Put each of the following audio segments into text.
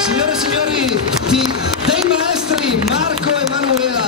Signore e signori, di- dei maestri Marco e Manuela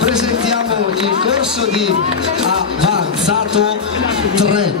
presentiamo il corso di avanzato 3.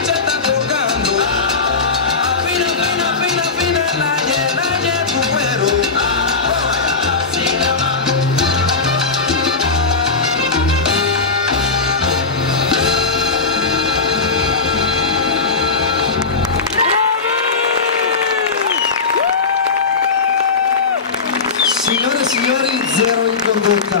Signore e signori, zero in condotta.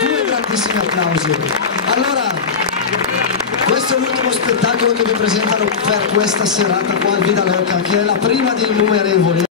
Due grandissimi applausi. Allora, questo è l'ultimo spettacolo che vi presentano per questa serata qua al Vida Loca, che è la prima di innumerevoli.